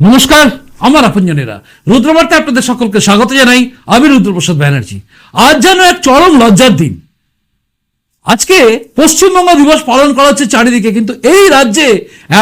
নমস্কার, আমার আপনজনেরা। রুদ্রবার্তা আপনাদের সকলকে স্বাগত জানাই আমি রুদ্রপ্রসাদ ব্যানার্জি। আজ যেন এক চরম লজ্জার দিন। আজকে পশ্চিমবঙ্গ দিবস পালন করা হচ্ছে চারিদিকে, কিন্তু এই রাজ্যে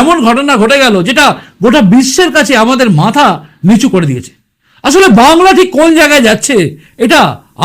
এমন ঘটনা ঘটে গেল যেটা গোটা বিশ্বের কাছে আমাদের মাথা নিচু করে দিয়েছে। আসলে বাংলা ঠিক কোন জায়গায় যাচ্ছে, এটা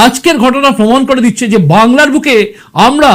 আজকের ঘটনা প্রমাণ করে দিচ্ছে যে বাংলার বুকে আমরা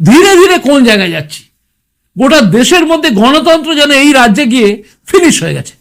ধীরে ধীরে কোন জায়গায় যাচ্ছি। গোটা দেশের মধ্যে গণতন্ত্র যেন এই রাজ্যে গিয়ে ফিনিশ হয়ে গেছে।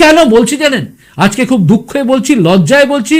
কেন বলছি জানেন? আজকে খুব দুঃখে বলছি, লজ্জায় বলছি,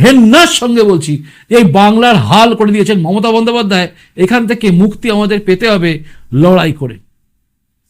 ঘেন্নার সঙ্গে বলছি এই বাংলার হাল করে দিয়েছেন মমতা বন্দ্যোপাধ্যায়, এখান থেকে মুক্তি আমাদের পেতে হবে লড়াই করে।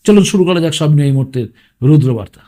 চলুন শুরু করা যাক সব নিয়ে এই মুহূর্তের রুদ্রবার্তা।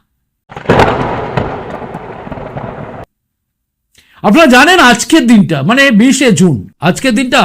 আপনারা জানেন আজকের দিনটা মানে বিশে জুন, আজকের দিনটা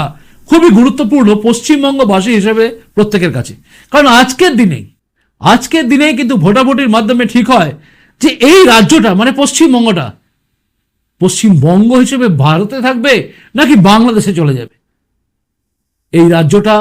খুবই গুরুত্বপূর্ণ পশ্চিমবঙ্গবাসী হিসেবে প্রত্যেকের কাছে। কারণ আজকের দিনেই আজকের দিনেই কিন্তু ভোটাভুটির মাধ্যমে ঠিক হয় যে এই রাজ্যটা মানে পশ্চিমবঙ্গটা, পশ্চিমবঙ্গ হিসেবে ভারতে থাকবে নাকি বাংলাদেশে চলে যাবে? এই রাজ্যটা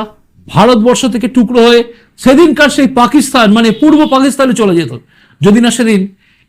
ভারতবর্ষ থেকে টুকরো হয়ে সেদিনকার সেই পাকিস্তান মানে পূর্ব পাকিস্তানে চলে যেত। যদি না সেদিন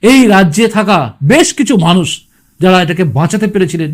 এই রাজ্যে থাকা বেশ কিছু মানুষ যারা এটাকে বাঁচাতে পেরেছিলেন,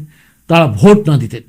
তারা ভোট না দিতেন।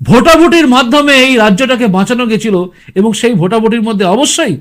ভোটাভুটির মাধ্যমে এই রাজ্যটাকে বাঁচানো গেছিল এবং সেই ভোটাভুটির মধ্যে অবশ্যই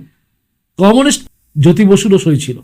কমিউনিস্ট জ্যোতি বসুরও সই ছিল।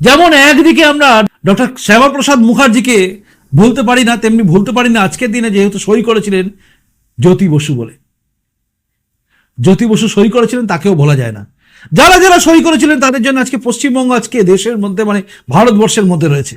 যেমন একদিকে আমরা ডক্টর শ্যামাপ্রসাদ মুখার্জিকে ভুলতে পারি না, তেমনি ভুলতে পারি না আজকের দিনে যেহেতু সই করেছিলেন জ্যোতি বসু বলে। জ্যোতি বসু সই করেছিলেন, তাকেও বলা যায় না। যারা যারা সই করেছিলেন, তাদের জন্য আজকে পশ্চিমবঙ্গ, আজকে দেশের মধ্যে মানে ভারতবর্ষের মধ্যে রয়েছে।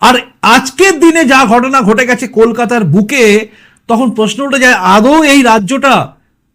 আর আজকের দিনে যা ঘটনা ঘটে গেছে কলকাতার বুকে, তখন প্রশ্ন উঠে যায়, আদৌ এই রাজ্যটা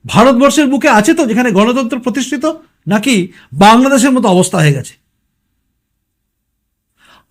ভারতবর্ষের বুকে আছে তো, যেখানে গণতন্ত্র প্রতিষ্ঠিত, নাকি বাংলাদেশের মতো অবস্থা হয়ে গেছে?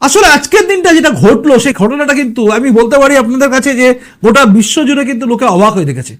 আসলে আজকের দিনটা যেটা ঘটলো, সেই ঘটনাটা কিন্তু আমি বলতে পারি আপনাদের কাছে যে গোটা বিশ্ব জুড়ে কিন্তু লোকে অবাক হয়ে দেখেছে।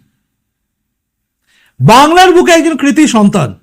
বাংলার বুকে একজন কৃতি সন্তান,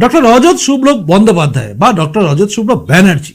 ডক্টর রজত শুভ্র বন্দ্যোপাধ্যায় বা ডক্টর রজত শুভ্র ব্যানার্জি।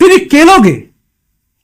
তিনি কেলগে,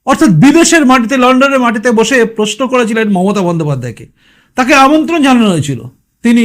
অর্থাৎ বিদেশের মাটিতে, লন্ডনের মাটিতে বসে প্রশ্ন করেছিলেন মমতা বন্দ্যোপাধ্যায়কে। তাকে আমন্ত্রণ জানানো হয়েছিল। তিনি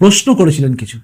প্রশ্ন করেছিলেন কিছু।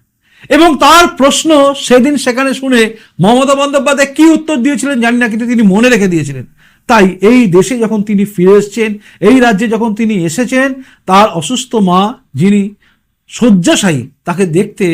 এবং তার প্রশ্ন সেদিন সেখানে শুনে মমতা বন্দ্যোপাধ্যায় কি উত্তর দিয়েছিলেন জানি না, কিন্তু তিনি মনে রেখে দিয়েছিলেন। তাই এই দেশে যখন তিনি ফিরে এসেছেন, এই রাজ্যে যখন তিনি এসেছেন, তার অসুস্থ মা যিনি শয্যাশায়ী, তাকে দেখতে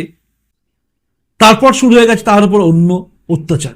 তারপর শুরু হয়ে গেছে তার উপর অন্য অত্যাচার।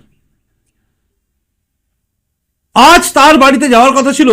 আজ তার বাড়িতে যাওয়ার কথা ছিল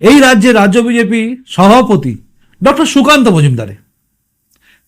এই রাজ্যের রাজ্য বিজেপি সভাপতি ডক্টর সুকান্ত মজুমদারে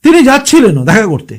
তিনি যাচ্ছিলেনও দেখা করতে।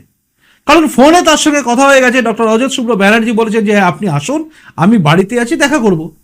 কারণ ফোনে তার সঙ্গে কথা হয়ে গেছে। ডক্টর অজিত শুক্ল ব্যানার্জি বলেছেন যে, আপনি আসুন, আমি বাড়িতে আছি, দেখা করব।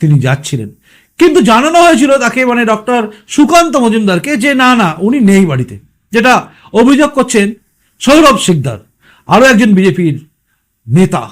তিনি যাচ্ছিলেন। কিন্তু জানানো হয়েছিল তাকে মানে ডক্টর সুকান্ত মজুমদারকে যে, না না, উনি নেই বাড়িতে। যেটা অভিযোগ করছেন সৌরভ শিকদার, আরও একজন বিজেপির নেতা।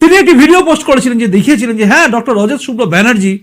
তিনি একটি ভিডিও পোস্ট করেছিলেন যে, দেখিয়েছিলেন যে হ্যাঁ ডক্টর রজত শুক্ল ব্যানার্জি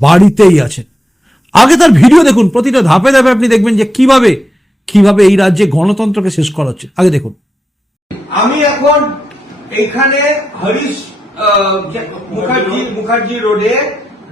বাড়িতেই আছেন। আগে তার ভিডিও দেখুন, প্রতিটা ধাপে ধাপে আপনি দেখবেন যে, কীভাবে কীভাবে এই রাজ্যে গণতন্ত্রকে শেষ করা হচ্ছে? আগে দেখুন। আমি এখন এখানে হরিশ মুখার্জি মুখার্জি রোডে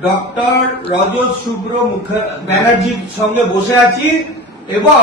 ডক্টর রজত শুভ্র ব্যানার্জির সঙ্গে বসে আছি এবং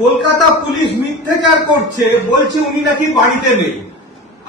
কলকাতা পুলিশ মিথ্যাচার করছে, বলছে উনি নাকি বাড়িতে নেই।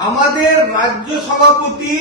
আমাদের রাজ্য সভাপতি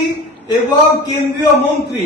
এবং কেন্দ্রীয় মন্ত্রী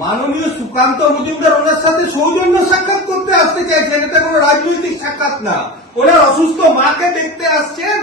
মাননীয় সুকান্ত মজুমদার ওনার সাথে সৌজন্য সাক্ষাৎ করতে আসতে চাইছেন। এটা কোনো রাজনৈতিক সাক্ষাৎ না। ওনার অসুস্থ মাকে দেখতে আসছেন,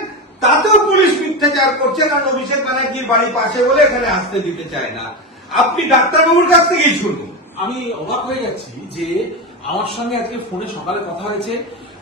তাতেও পুলিশ মিথ্যাচার করছে কারণ অভিষেক ব্যানার্জির বাড়ি পাশে বলে এখানে আসতে দিতে চায় না। আপনি ডাক্তারবাবুর কাছ থেকেই শুনুন। আমি অবাক হয়ে যাচ্ছি যে আমার সঙ্গে আজকে ফোনে সকালে কথা হয়েছে।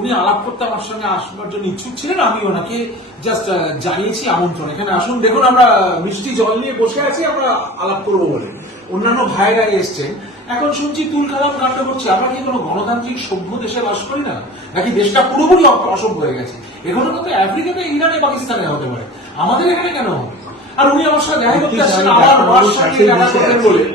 উনি আলাপ করতে আমার সঙ্গে আসবার জন্য ইচ্ছুক ছিলেন আমি ওনাকে জাস্ট জানিয়েছি আমন্ত্রণ। এখানে আসুন দেখুন আমরা মিষ্টি জল নিয়ে বসে আছি আমরা আলাপ করব বলে। অন্যান্য ভাইরা এসছেন। এখন শুনছি তুল কালাম কাণ্ড করছি। আমরা কি কোনো গণতান্ত্রিক সভ্য দেশে বাস করি না? নাকি দেশটা পুরোপুরি অসভ্য হয়ে গেছে? এখানে কিন্তু আফ্রিকাতে ইরানে পাকিস্তানে হতে পারে। আমাদের এখানে কেন? হবে আর উনি আমার সাথে দেখা করতে আসছেন আমার মার সঙ্গে দেখা করবেন বলে।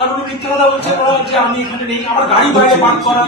আর উনি মিথ্যা কথা বলছেন যে আমি এখানে নেই আমার গাড়ি বাইরে পার্ক করা।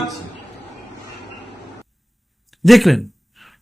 দেখলেন।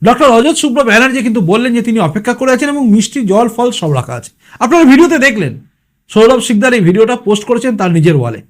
ডক্টর অজিত শুক্ল ব্যানার্জি কিন্তু বললেন যে তিনি অপেক্ষা করে আছেন এবং মিষ্টি জল ফল সব রাখা আছে। আপনারা ভিডিওতে দেখলেন, সৌরভ শিকদার এই ভিডিওটা পোস্ট করেছেন তার নিজের ওয়ালে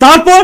তারপর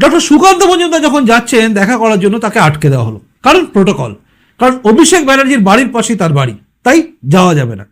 ডক্টর সুকান্ত মজুমদার যখন যাচ্ছেন দেখা করার জন্য তাকে আটকে দেওয়া হলো। কারণ প্রোটোকল কারণ অভিষেক ব্যানার্জির বাড়ির পাশেই তার বাড়ি, তাই যাওয়া যাবে না।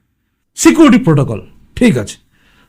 সিকিউরিটি প্রোটোকল ঠিক আছে।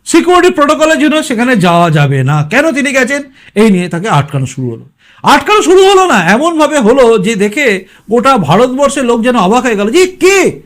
সিকিউরিটি প্রোটোকলের জন্য সেখানে যাওয়া যাবে না। কেন তিনি গেছেন? এই নিয়ে তাকে আটকানো শুরু হলো। আটকানো শুরু হলো না। এমনভাবে হলো যে দেখে গোটা ভারতবর্ষের লোক যেন অবাক হয়ে গেল। যে কে?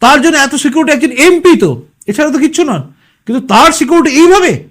তার জন্য এত সিকিউরিটি একজন এমপি তো। এছাড়া তো কিচ্ছু নয়। কিন্তু তার সিকিউরিটি এইভাবে?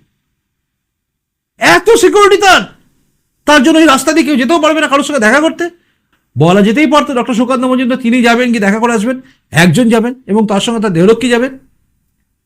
এত সিকিউরিটি তার। তার জন্য এই রাস্তা দিয়ে কেউ যেতেও পারবে না কারোর সঙ্গে দেখা করতে। বলা যেতেই পারতো ডক্টর সুকান্ত মজুমদার, তিনি যাবেন কি দেখা করে আসবেন? একজন যাবেন এবং তার সঙ্গে তার দেহরক্ষী যাবেন।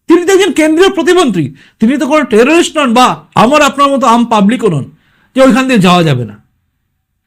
তিনি তো একজন কেন্দ্রীয় প্রতিমন্ত্রী। তিনি তো কোনো টেররিস্ট নন বা আমার আপনার মতো আম পাবলিকও নন যে ওইখান দিয়ে যাওয়া যাবে না।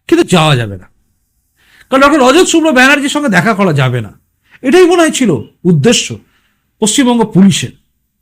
কিন্তু যাওয়া যাবে না। কারণ ডক্টর রজত শুভ্র ব্যানার্জির সঙ্গে দেখা করা যাবে না। এটাই মনে হয় ছিল উদ্দেশ্য পশ্চিমবঙ্গ পুলিশের।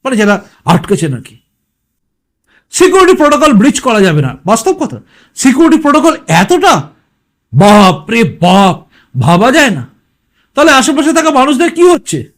মানে যারা আটকেছে নাকি। সিকিউরিটি প্রোটোকল ব্রিচ করা যাবে না। বাস্তব কথা, সিকিউরিটি প্রোটোকল এতটা? বাপ রে বাপ, ভাবা যায় না। তাহলে আশেপাশে থাকা মানুষদের কি হচ্ছে?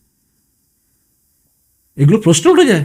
এগুলো প্রশ্ন উঠে যায়।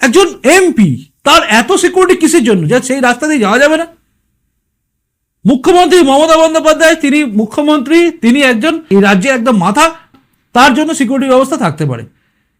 একজন এমপি, তার এত সিকিউরিটি কিসের জন্য? যা সেই রাস্তা দিয়ে যাওয়া যাবে না। মুখ্যমন্ত্রী মমতা বন্দ্যোপাধ্যায়, তিনি মুখ্যমন্ত্রী, তিনি একজন এই রাজ্যে একদম মাথা, তার জন্য সিকিউরিটি ব্যবস্থা থাকতে পারে।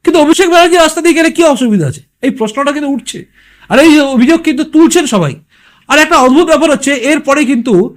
কিন্তু অভিষেক ব্যানার্জি রাস্তা দিয়ে গেলে কি অসুবিধা আছে? এই প্রশ্নটা কিন্তু উঠছে। আর এই অভিযোগ কিন্তু তুলছেন সবাই। আর একটা অদ্ভুত ব্যাপার হচ্ছে এরপরে কিন্তু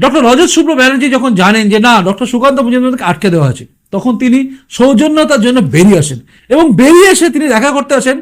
ডক্টর রজত শুভ্র ব্যানার্জি যখন জানেন যে না, ডক্টর সুকান্ত মজুমদারকে আটকে দেওয়া আছে তখন তিনি সৌজন্যতার জন্য বেরিয়ে আসেন। এবং বেরিয়ে এসে তিনি দেখা করতে আসেন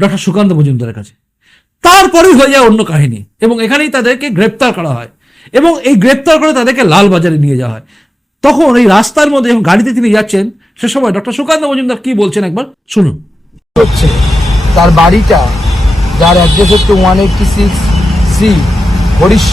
ডক্টর সুকান্ত মজুমদারের কাছে। তারপরেই হয়ে যায় অন্য কাহিনী। এবং এখানেই তাদেরকে গ্রেপ্তার করা হয়। এবং এই গ্রেপ্তার করে তাদেরকে লালবাজারে নিয়ে যাওয়া হয়। তখন এই রাস্তার মধ্যে যখন গাড়িতে তিনি যাচ্ছেন, সে সময় ডক্টর সুকান্ত মজুমদার কি বলছেন একবার শুনুন। হচ্ছে, তার বাড়িটা যার অ্যাড্রেস হচ্ছে one eighty six C Harish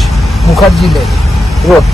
Mukherjee lane road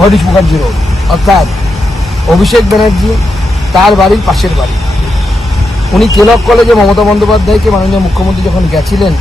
Harish Mukherjee road অর্থাৎ অভিষেক ব্যানার্জি তার বাড়ির পাশের বাড়ি। উনি কেলক কলেজে মমতা বন্দ্যোপাধ্যায়কে মাননীয় মুখ্যমন্ত্রী যখন গেছিলেন,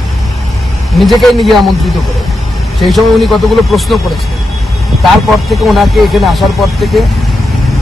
নিজেকেই নিজে আমন্ত্রিত করে। সেই সময় উনি কতগুলো প্রশ্ন করেছিলেন। তারপর থেকে ওনাকে এখানে আসার পর থেকে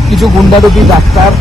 কিছু গুন্ডারুপি, ডাক্তার,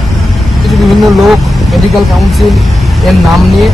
কিছু বিভিন্ন লোক মেডিকেল কাউন্সিল এর নাম নিয়ে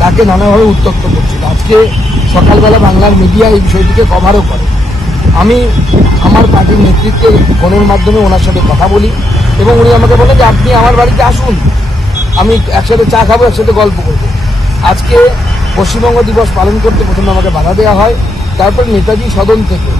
তাকে নানাভাবে উত্তক্ত করছিল। আজকে সকালবেলা বাংলার মিডিয়া এই বিষয়টিকে কভারও করে। আমি আমার পার্টির নেতৃত্বে ফোনের মাধ্যমে ওনার সাথে কথা বলি এবং উনি আমাকে বলেন যে, আপনি আমার বাড়িতে আসুন। আমি একসাথে চা খাব, একসাথে গল্প করব। আজকে পশ্চিমবঙ্গ দিবস পালন করতে প্রথমে আমাকে বাধা দেওয়া হয়। তারপর নেতাজি সদন থেকে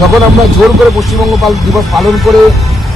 যখন আমরা জোর করে পশ্চিমবঙ্গ দিবস পালন করে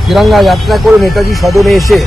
তিরঙ্গা যাত্রা করে নেতাজি সদনে এসে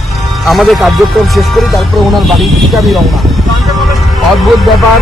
আমাদের কার্যক্রম শেষ করি, তারপরে ওনার বাড়ির দিকে আমি রওনা অদ্ভুত ব্যাপার,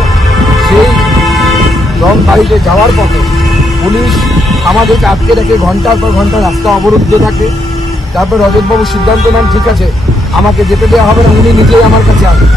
সেই রং বাড়িতে যাওয়ার পথে পুলিশ আমাদেরকে আটকে রেখে ঘণ্টার পর ঘণ্টা রাস্তা অবরুদ্ধ থাকে। তারপর রজতবাবু সিদ্ধান্ত নেন, ঠিক আছে, আমাকে যেতে দেওয়া হবে না, উনি নিজেই আমার কাছে আসবেন।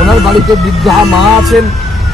ওনার বাড়িতে বৃদ্ধা মা আছেন,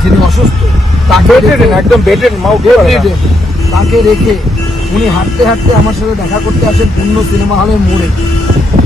যিনি অসুস্থ। তাকে রেখে- একদম বেটেন bedridden, তাকে রেখে উনি হাঁটতে হাঁটতে আমার সাথে দেখা করতে আসেন পূর্ণ সিনেমা হলের মোড়ে।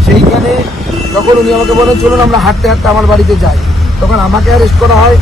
সেইখানে যখন উনি আমাকে বলেন চলুন আমরা হাঁটতে হাঁটতে আমার বাড়িতে যাই। তখন আমাকে অ্যারেস্ট করা হয়।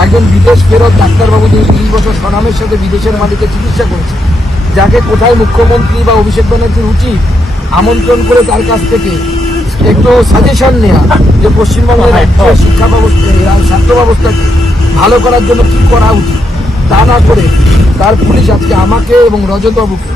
একজন বিদেশ ফেরত ডাক্তারবাবু যিনি তিরিশ বছর স্বনামের সাথে বিদেশের মাটিতে চিকিৎসা করেছে যাকে কোথায় মুখ্যমন্ত্রী বা অভিষেক ব্যানার্জির উচিত আমন্ত্রণ করে তার কাছ থেকে একটু সাজেশন নেওয়া যে পশ্চিমবঙ্গের রাজ্যের শিক্ষা ব্যবস্থা স্বাস্থ্য ব্যবস্থাকে ভালো করার জন্য কি করা উচিত? তা না করে তার পুলিশ আজকে আমাকে এবং রজতবাবুকে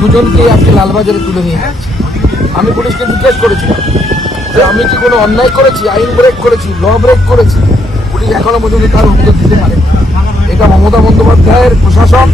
দুজনকেই আজকে লালবাজারে তুলে নিয়ে যাচ্ছে আমি পুলিশকে জিজ্ঞেস করেছিলাম যে আমি কি কোনো অন্যায় করেছি? আইন ব্রেক করেছি? ল ব্রেক করেছি? পুলিশ এখনও পর্যন্ত তার উত্তর দিতে পারে এটা মমতা বন্দ্যোপাধ্যায়ের প্রশাসন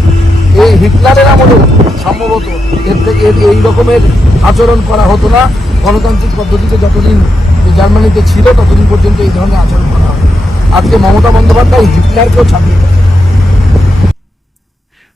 এই হিটলারের আমলেও সম্ভবত এর থেকে এই রকমের আচরণ করা হতো না। গণতান্ত্রিক পদ্ধতিতে যতদিন জার্মানিতে ছিল, ততদিন পর্যন্ত এই ধরনের আচরণ করা হয় আজকে মমতা বন্দ্যোপাধ্যায় হিটলারকেও ছাপিয়ে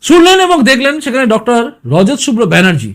শুনলেন এবং দেখলেন সেখানে ডক্টর রজত শুভ্র ব্যানার্জি,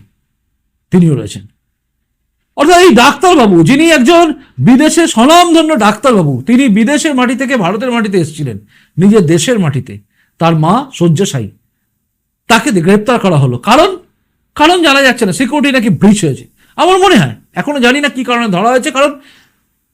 তিনিও রয়েছেন। অর্থাৎ এই ডাক্তারবাবু, যিনি একজন বিদেশে স্বনামধন্য ডাক্তারবাবু, তিনি বিদেশের মাটি থেকে ভারতের মাটিতে এসেছিলেন, নিজের দেশের মাটিতে, তার মা শয্যাশায়ী, তাকে গ্রেপ্তার করা হলো। কারণ কারণ জানা যাচ্ছে না, সিকিউরিটি নাকি ব্রিচ হয়েছে। আমার মনে হয়, এখনও জানি না কি কারণে ধরা হয়েছে, কারণ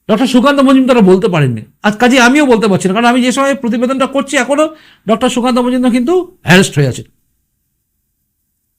ডক্টর সুকান্ত মজুমদার বলতে পারেননি। আজ কাজে আমিও বলতে পারছি না, কারণ আমি যে সময় প্রতিবেদনটা করছি এখনও, ডক্টর সুকান্ত মজুমদার কিন্তু অ্যারেস্ট হয়ে আছে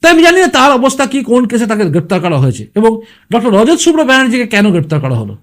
তাই আমি জানি না তার অবস্থা কি, কোন কেসে তাকে গ্রেপ্তার করা হয়েছে। এবং ডক্টর রজত শুভ্র ব্যানার্জিকে কেন গ্রেপ্তার করা হলো?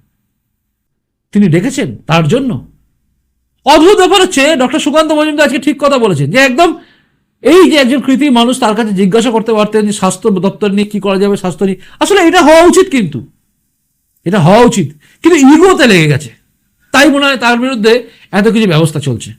তিনি ডেকেছেন তার জন্য। অদ্ভুত ব্যাপার হচ্ছে, ডক্টর সুকান্ত মজুমদার আজকে ঠিক কথা বলেছেন, যে একদম এই যে একজন কৃতি মানুষ তার কাছে জিজ্ঞাসা করতে পারতেন যে স্বাস্থ্য দপ্তর নিয়ে কি করা যাবে, স্বাস্থ্য নিয়ে। আসলে এটা হওয়া উচিত কিন্তু। এটা হওয়া উচিত। কিন্তু ইগোতে লেগে গেছে। তাই মনে হয় তার বিরুদ্ধে এত কিছু ব্যবস্থা চলছে।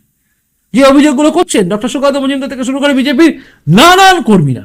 যে অভিযোগগুলো করছেন ডক্টর সুকান্ত মজুমদার থেকে শুরু করে বিজেপির নানান কর্মীরা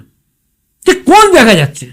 ঠিক কোন দেখা যাচ্ছে?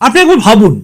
আপনি একবার ভাবুন,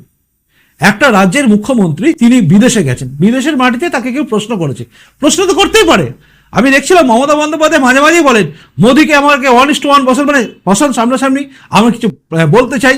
একটা রাজ্যের মুখ্যমন্ত্রী তিনি বিদেশে গেছেন। বিদেশের মাটিতে তাকে কেউ প্রশ্ন করেছে। প্রশ্ন তো করতেই পারে। আমি দেখছিলাম মমতা বন্দ্যোপাধ্যায় মাঝে মাঝেই বলেন, মোদীকে আমাকে ওয়ান ইস টু ওয়ান বসন মানে বসন সামনাসামনি, আমি কিছু বলতে চাই।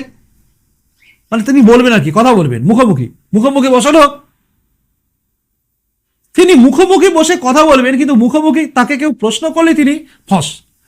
মানে তিনি বলবেন আর কি, কথা বলবেন, মুখোমুখি। মুখোমুখি বসান হোক তিনি মুখোমুখি বসে কথা বলবেন, কিন্তু মুখোমুখি তাকে কেউ প্রশ্ন করলে তিনি ফস,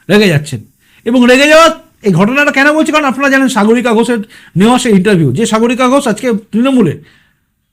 রেগে যাচ্ছেন। এবং রেগে যাওয়া এই ঘটনাটা কেন বলছি? কারণ আপনারা জানেন সাগরিকা ঘোষের নেওয়া সে ইন্টারভিউ যে সাগরিকা ঘোষ আজকে তৃণমূলে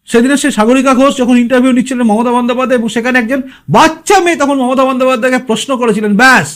সেদিনে সে সাগরিকা ঘোষ যখন ইন্টারভিউ নিচ্ছিলেন মমতা বন্দ্যোপাধ্যায়, এবং সেখানে একজন বাচ্চা মেয়ে তখন মমতা বন্দ্যোপাধ্যায়কে প্রশ্ন করেছিলেন, ব্যাস,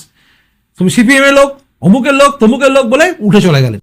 তুমি সিপিএম এর লোক, অমুকের লোক, তমুকের লোক বলে উঠে চলে গেলেন।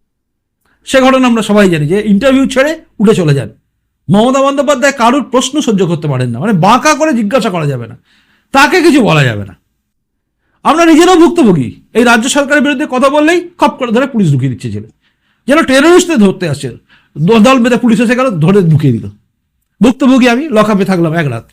সে ঘটনা আমরা সবাই জানি যে ইন্টারভিউ ছেড়ে উঠে চলে যান। মমতা বন্দ্যোপাধ্যায় কারুর প্রশ্ন সহ্য করতে পারেন না। মানে বাঁকা করে জিজ্ঞাসা করা যাবে না। তাকে কিছু বলা যাবে না। আমরা নিজেরাও ভুক্তভোগী। এই রাজ্য সরকারের বিরুদ্ধে কথা বললেই খপ করে ধরে পুলিশ ঢুকিয়ে দিচ্ছে ছেলে যেন টেরোরিস্টদের ধরতে আসছে। দল বেঁধে পুলিশ এসে গেল, ধরে ঢুকিয়ে দিল। ভুক্তভোগী আমি, লকআপে থাকলাম এক রাত।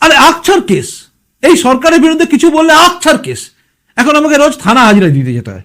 আরে আকছার কেস। এই সরকারের বিরুদ্ধে কিছু বললে আকছার কেস। এখন আমাকে রোজ থানা হাজিরা দিতে যেতে হয়।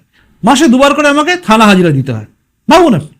মাসে দুবার করে আমাকে থানা হাজিরা দিতে হয়। ভাবুন আপনি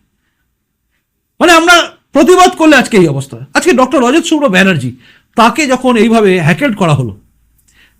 মানে আমরা প্রতিবাদ করলে আজকে এই অবস্থা। আজকে ডক্টর রজত শুভ্র ব্যানার্জি, তাকে যখন এইভাবে হ্যাকেট করা হলো,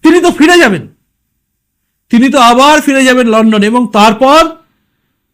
তিনি তো ফিরে যাবেন। তিনি তো আবার ফিরে যাবেন লন্ডন এবং তারপর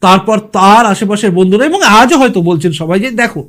তারপর তার আশেপাশের বন্ধুরা এবং আজও হয়তো বলছেন সবাই যে, দেখো,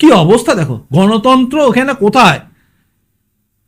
কি অবস্থা দেখো, গণতন্ত্র ওখানে কোথায়?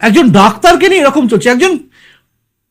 একজন ডাক্তারকে নিয়ে এরকম চলছে, একজন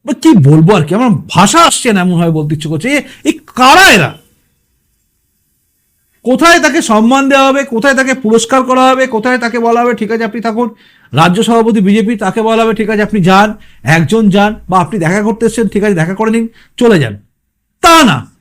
কি বলব আর কি? আমার ভাষা আসছে না এমন ভাবে বলতে ইচ্ছে করছে। এই কারা এরা? কোথায় তাকে সম্মান দেওয়া হবে? কোথায় তাকে পুরস্কার করা হবে? কোথায় তাকে বলা হবে? ঠিক আছে, আপনি থাকুন। রাজ্য সভাপতি বিজেপি তাকে বলা হবে, ঠিক আছে, আপনি যান, একজন যান বা আপনি দেখা করতে এসছেন, ঠিক আছে, দেখা করে নিন, চলে যান। তা না।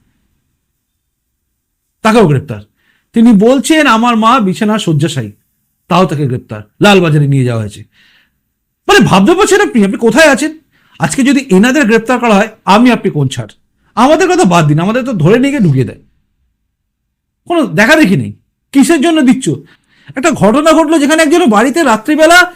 তাকেও গ্রেপ্তার। তিনি বলছেন, আমার মা বিছানা শয্যাশায়ী। তাও তাকে গ্রেপ্তার। লালবাজারে নিয়ে যাওয়া হয়েছে। মানে ভাবতে পারছেন আপনি? আপনি কোথায় আছেন? আজকে যদি এনাদের গ্রেপ্তার করা হয়, আমি আপনি কোন ছাড়? আমাদের কথা বাদ দিন, আমাদের তো ধরে নিয়ে ঢুকিয়ে দেয়। কোনো দেখা দেখি নেই। কিসের জন্য দিচ্ছ? একটা ঘটনা ঘটলো যেখানে একজন বাড়িতে রাত্রিবেলা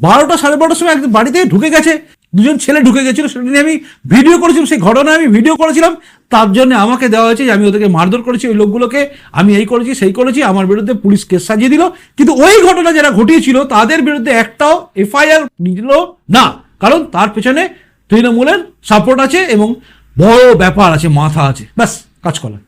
বারোটা, সাড়ে বারোটার সময় একজন বাড়িতে ঢুকে গেছে। দুজন ছেলে ঢুকে গেছিল, সেটা নিয়ে আমি ভিডিও করেছিলাম, সেই ঘটনা আমি ভিডিও করেছিলাম। তার জন্য আমাকে দেওয়া হয়েছে যে আমি ওদেরকে মারধর করেছি, ওই লোকগুলোকে আমি এই করেছি, সেই করেছি, আমার বিরুদ্ধে পুলিশ কেস সাজিয়ে দিল। কিন্তু ওই ঘটনা যারা ঘটিয়েছিল, তাদের বিরুদ্ধে একটাও এফআইআর নিল না। কারণ তার পেছনে তৃণমূলের সাপোর্ট আছে এবং বড় ব্যাপার আছে, মাথা আছে। ব্যাস, কাজ করা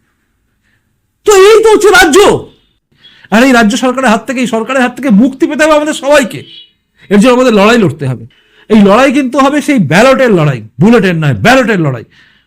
তো এই তো হচ্ছে রাজ্য। আর এই রাজ্য সরকারের হাত থেকে, এই সরকারের হাত থেকে মুক্তি পেতে হবে আমাদের সবাইকে। এর জন্য আমাদের লড়াই লড়তে হবে। এই লড়াই কিন্তু হবে সেই ব্যালটের লড়াই, বুলেটের নয়, ব্যালটের লড়াই।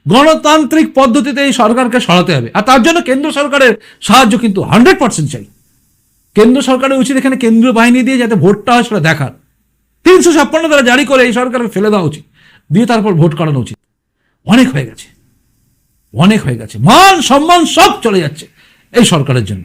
গণতান্ত্রিক পদ্ধতিতে এই সরকারকে সরাতে হবে। আর তার জন্য কেন্দ্র সরকারের সাহায্য কিন্তু হান্ড্রেড পার্সেন্ট চাই। কেন্দ্র সরকারের উচিত এখানে কেন্দ্রীয় বাহিনী দিয়ে যাতে ভোটটা হয় সেটা দেখার। তিনশো ছাপ্পান্ন দ্বারা জারি করে এই সরকারকে ফেলে দেওয়া উচিত। দিয়ে তারপর ভোট করানো উচিত। অনেক হয়ে গেছে। অনেক হয়ে গেছে। মান, সম্মান সব চলে যাচ্ছে এই সরকারের জন্য।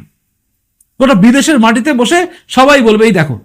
গোটা বিদেশের মাটিতে বসে সবাই বলবে, এই দেখো,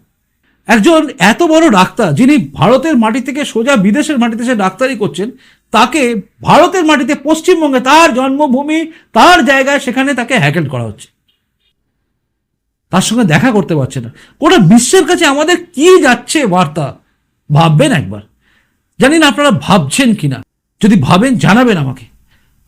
একজন এত বড় ডাক্তার যিনি ভারতের মাটি থেকে সোজা বিদেশের মাটিতে সে ডাক্তারি করছেন, তাকে ভারতের মাটিতে পশ্চিমবঙ্গে তার জন্মভূমি, তার জায়গায় সেখানে তাকে হ্যাকেল করা হচ্ছে। তার সঙ্গে দেখা করতে পারছে না। গোটা বিশ্বের কাছে আমাদের কি যাচ্ছে বার্তা? ভাববেন একবার। জানি না আপনারা ভাবছেন কিনা যদি ভাবেন, জানাবেন আমাকে।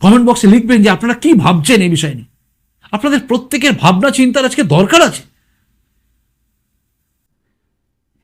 কমেন্ট বক্সে লিখবেন যে আপনারা কি ভাবছেন এই বিষয় নিয়ে। আপনাদের প্রত্যেকের ভাবনা, চিন্তার আজকে দরকার আছে।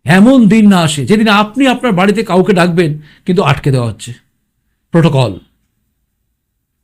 এমন দিন না আসে, যেদিন আপনি আপনার বাড়িতে কাউকে ডাকবেন, কিন্তু আটকে দেওয়া হচ্ছে। প্রোটোকল।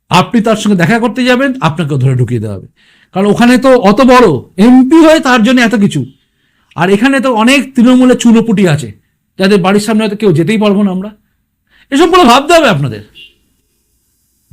আপনি তার সঙ্গে দেখা করতে যাবেন আপনাকে ধরে ঢুকিয়ে দেওয়া হবে। কারণ ওখানে তো অত বড় এমপি হয়ে তার জন্য এত কিছু। আর এখানে তো অনেক তৃণমূলের চুনোপুটি আছে, যাদের বাড়ির সামনে হয়তো কেউ যেতেই পারব না আমরা। এসবগুলো ভাবতে হবে আপনাদের।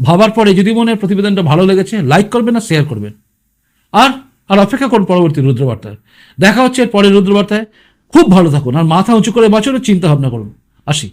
ভাবার পরে যদি মনে প্রতিবেদনটা ভালো লেগেছে লাইক করবেন আর শেয়ার করবেন। আর আর অপেক্ষা করুন পরবর্তী রুদ্রবার্তায়। দেখা হচ্ছে এর পরের রুদ্রবার্তায়। খুব ভালো থাকুন আর মাথা উঁচু করে বাঁচুন চিন্তা ভাবনা করুন। আসি।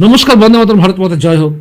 নমস্কার বন্দে মাতরম, ভারত মাতা, জয় হোক।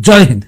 জয় হিন্দ।